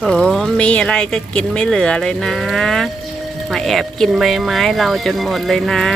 โอ้มีอะไรก็กินไม่เหลือเลยนะ มาแอบกินใบไม้เราจนหมดเลยนะ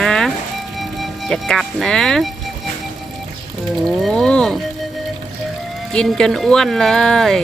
จะกัดนะโอ้กินจนอ้วนเลย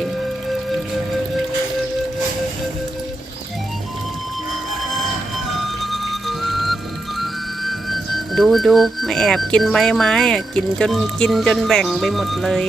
ดูดูมาแอบกินใบไม้อะกินจนกินจนแบ่งไปหมดเลย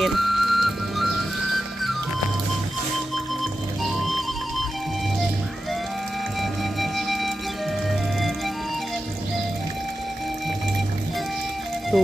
ดู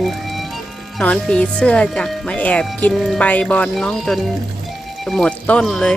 นอนผีเสื้อจ้ะมาแอบกินใบบอลน้องจนจะหมดต้นเลย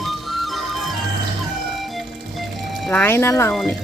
ร้ายนะเราเนี่ย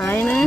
ร้ายนะ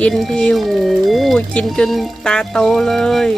กินทีหูกินจนตาโตเลย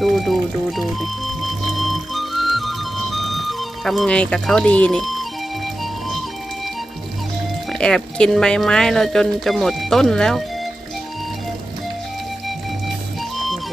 ดูดูดูดูดิทำไงกับเขาดีนี่มาแอบกินใบไม้เราจนจะหมดต้นแล้ว โอ้โห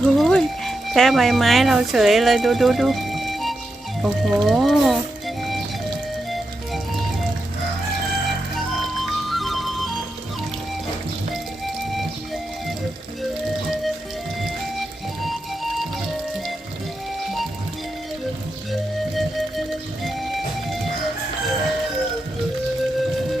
โอ้ยแค่ใบไม้เราเฉยเลยดูดูดูโอ้โห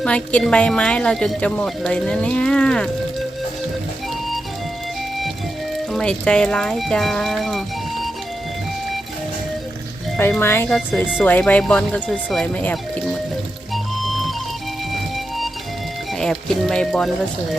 มากินใบไม้เราจนจะหมดเลยนะเนี่ย ไมใจร้ายจังใบไม้ก็สวยๆใบบอลก็สวยๆมาแอบกินหมดเลยมาแอบกินใบบอลก็สวย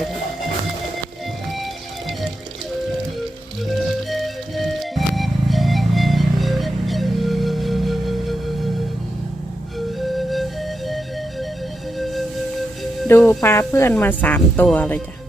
ดูพาเพื่อนมาสามตัวเลยจ้ะ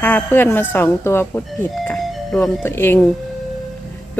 พาเพื่อนมาสองตัวพูดผิดค่ะ รวมตัวเอง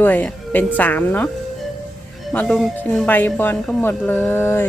ด้วยเป็นสามเนาะมารุมกินใบบอลก็หมดเลย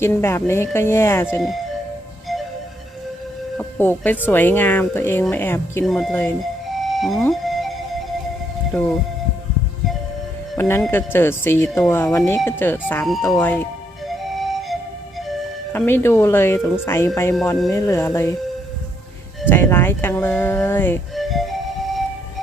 กินแบบนี้ก็แย่สิเนี่ยเขาปลูกไปสวยงามตัวเองมาแอบกินหมดเลยเนี่ยดู วันนั้นก็เจอสี่ตัว วันนี้ก็เจอสามตัวอีกถ้าไม่ดูเลยสงสัยใบบอลไม่เหลือเลย ใจร้ายจังเลย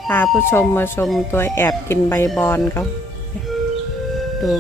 พาผู้ชมมาชมตัวแอบกินใบบอลเขาดู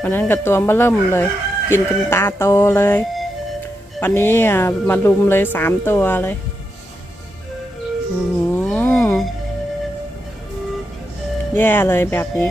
วันนั้นกับตัวมาเริ่มเลย กินจนตาโตเลย วันนี้มารุมเลยสามตัวเลยแย่เลยแบบนี้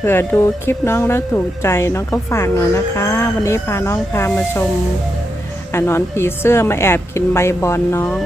เผื่อดูคลิปน้องแล้วถูกใจน้องก็ฝากหน่อยนะคะ วันนี้พาน้องพามาชมอะหนอนผีเสื้อมาแอบกินใบบอลน้อง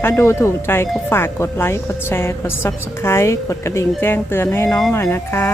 ถ้าดูถูกใจก็ฝากกดไลค์ กดแชร์ กด Subscribe กดกระดิ่งแจ้งเตือนให้น้องหน่อยนะคะ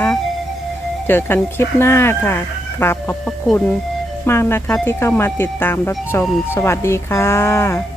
เจอกันคลิปหน้าค่ะกราบขอบพระคุณมากนะคะที่เข้ามาติดตามรับชม สวัสดีค่ะ